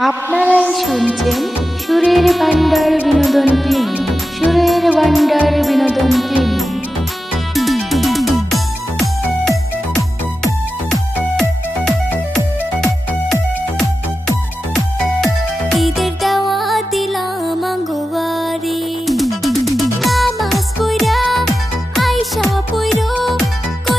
আপনারাই শুনছেন সুরের ভান্ডার বিনোদন টিম সুরের ভান্ডার বিনোদন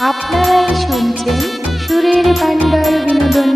আপনারাই শুনছেন সুরের ভান্ডার বিনোদন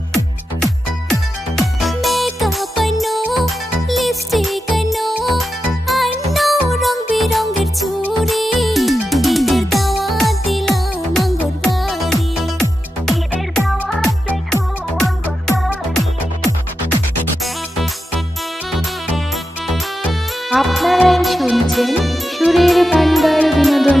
শুনছেন সুরের পান্ডার বিনোদন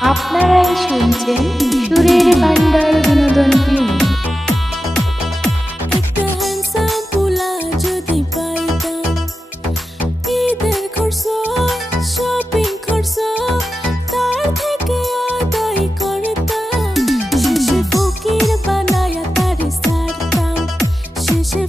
আপনারাই শুনছেন সুরের ভান্ডার বিনোদন ফিল্ম।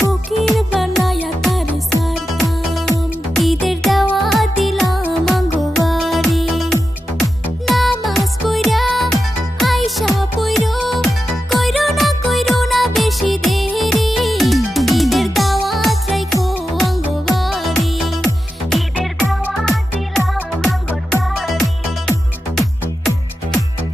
ফকির বানায়